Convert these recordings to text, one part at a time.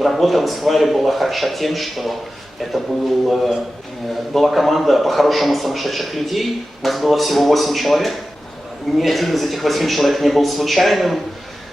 работа в Эсквайре была хороша тем, что это был, э, была команда по-хорошему сумасшедших людей. У нас было всего 8 человек. Ни один из этих 8 человек не был случайным.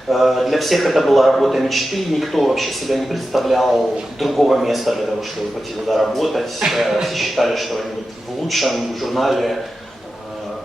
Э, для всех это была работа мечты, никто вообще себя не представлял другого места для того, чтобы пойти туда работать. Э, все считали, что они в лучшем журнале,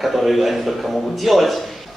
который они только могут делать.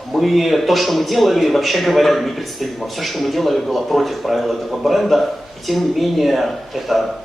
Мы, то, что мы делали, вообще говоря, непредставимо. Все, что мы делали, было против правил этого бренда. И тем не менее, это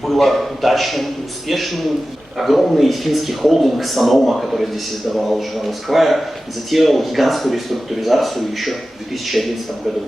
было удачным и успешным. Огромный финский холдинг Санома, который здесь издавал журнал Esquire, затеял гигантскую реструктуризацию еще в 2011 году.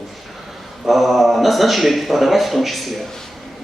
А, нас начали продавать в том числе.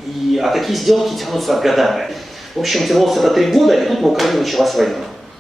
И, а такие сделки тянутся годами. В общем, тянулось это три года, и тут на Украине началась война.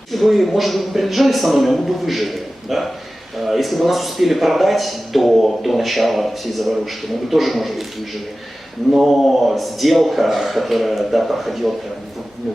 Если бы, может быть, принадлежали Саноме, мы бы выжили. Да? А, если бы нас успели продать до, до начала всей заварушки, мы бы тоже, может быть, выжили но сделка, которая да, проходила прям, ну,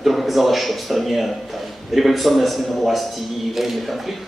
вдруг оказалось, что в стране там, революционная смена власти и военный конфликт,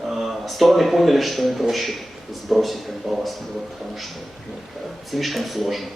э, стороны поняли, что им проще сбросить как балласт, вот, потому что ну, слишком сложно.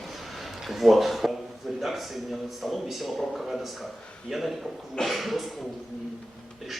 Вот. В редакции у меня над столом висела пробковая доска. Я на эту пробковую доску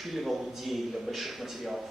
пришпиливал идеи для больших материалов.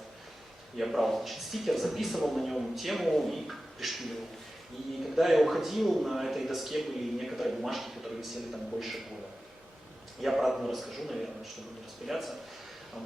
Я брал значит, стикер, записывал на нем тему и пришпиливал. И когда я уходил, на этой доске были некоторые бумажки, которые висели там больше года. Я, правда, не расскажу, наверное, чтобы не распыляться.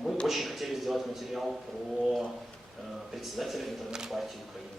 Мы очень хотели сделать материал про э, председателя интернет-партии Украины,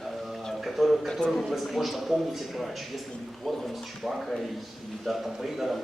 э, который, который вы, возможно, помните про чудесный Бигбордом с Чубакой и Дартом Вейдером.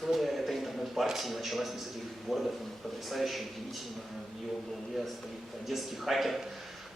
История этой интернет-партии началась не с этих бигбордов, он потрясающе, удивительно. В ее голове стоит детский хакер,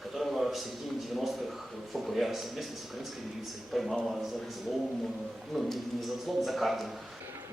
которого в середине 90-х ФБР совместно с украинской милицией поймала за взлом, ну не за взлом, за картинг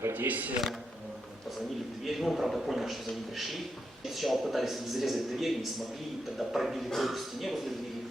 в Одессе. Э, позвонили в дверь, ну он правда понял, что за ним пришли. Сначала пытались зарезать дверь, не смогли, тогда пробили дыру в стене возле двери.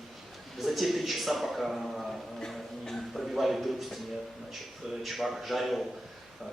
За те три часа, пока э, пробивали дыру в стене, значит, э, чувак жарил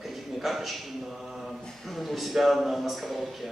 кредитные карточки на, ну, у себя на, на сковородке.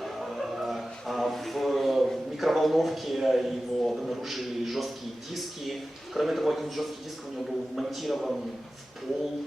А, а в микроволновке его обнаружили жесткие диски. Кроме того, один жесткий диск у него был вмонтирован в пол.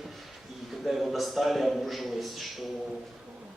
И когда его достали, обнаружилось, что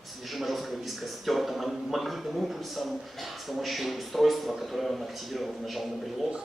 содержимое жесткого диска стерто магнитным импульсом с помощью устройства, которое он активировал, нажал на брелок.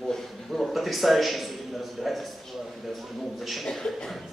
Вот. Было потрясающее судебное разбирательство, когда я ну, зачем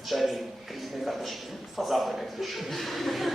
жарили кредитные карточки? Ну, позавтракать решили.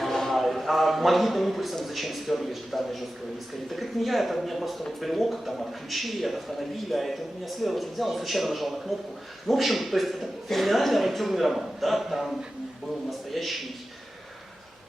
А, а магнитным импульсом зачем стерли данные жесткого диска? Так это не я, это у меня просто вот брелок там, от ключей, от автомобиля, это у меня следователь взял, он случайно нажал на кнопку. Ну, в общем, то есть это феноменальный авантюрный роман, да, там был настоящий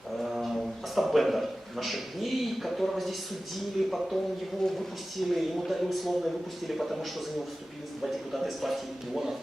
э, Остап Бендер наших дней, которого здесь судили, потом его выпустили, ему дали условно выпустили, потому что за него вступили два депутата из партии регионов.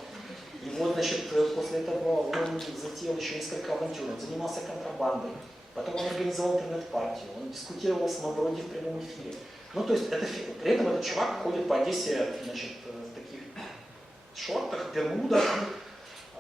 И вот, значит, после этого он затеял еще несколько авантюр, он занимался контрабандой, потом он организовал интернет-партию, он дискутировал с Мавроди в прямом эфире. Ну, то есть, это, при этом этот чувак ходит по Одессе, значит, в таких шортах, бермудах,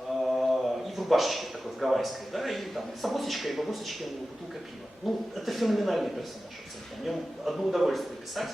э, и в рубашечке такой, в гавайской, да, и там с обосечкой, и в обосечке бутылка пива. Ну, это феноменальный персонаж, абсолютно. О нем одно удовольствие писать.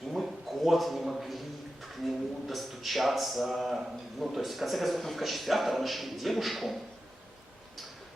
И мы год не могли к нему достучаться. Ну, то есть, в конце концов, мы в качестве автора нашли девушку,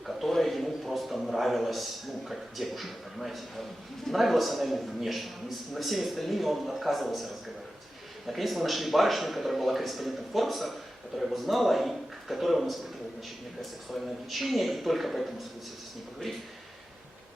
которая ему просто нравилась, ну, как девушка, понимаете. Нравилась она ему внешне. На всеми остальными он отказывался разговаривать. Наконец мы нашли барышню, которая была корреспондентом Форбса, которая его знала и которой он испытывал значит, некое сексуальное влечение, и только поэтому согласился с ней поговорить.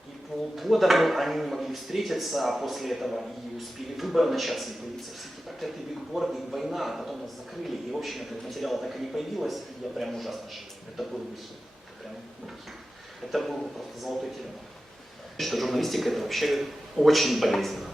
И полгода они не могли встретиться, а после этого и успели выборы начаться, и появиться все портреты бигборды, и война, а потом нас закрыли, и в общем этого материала так и не появилось, и я прям ужасно жалею. Это был бы. Это, прям, это был просто золотой телефон. Что журналистика это вообще очень болезненно.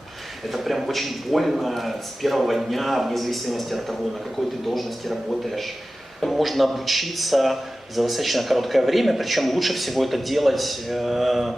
Это прям очень больно с первого дня, вне зависимости от того, на какой ты должности работаешь. Можно обучиться за достаточно короткое время, причем лучше всего это делать э,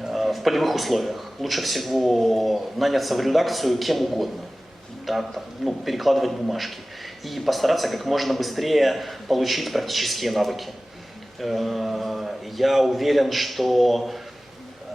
в полевых условиях. Лучше всего наняться в редакцию кем угодно, да, там, ну, перекладывать бумажки и постараться как можно быстрее получить практические навыки. Э, я уверен, что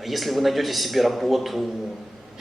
если вы найдете себе работу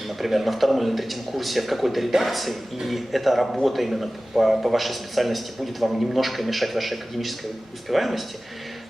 например, на втором или на третьем курсе в какой-то редакции, и эта работа именно по, по вашей специальности будет вам немножко мешать вашей академической успеваемости,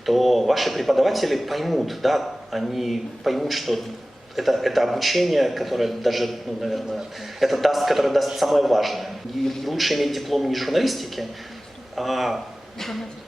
то ваши преподаватели поймут, да, они поймут, что это, это обучение, которое даже, ну, наверное, это даст, которое даст самое важное. И лучше иметь диплом не журналистики, а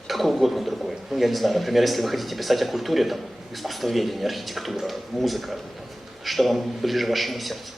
какой угодно другой. Ну, я не знаю, например, если вы хотите писать о культуре, там, искусствоведение, архитектура, музыка, что вам ближе вашему сердцу.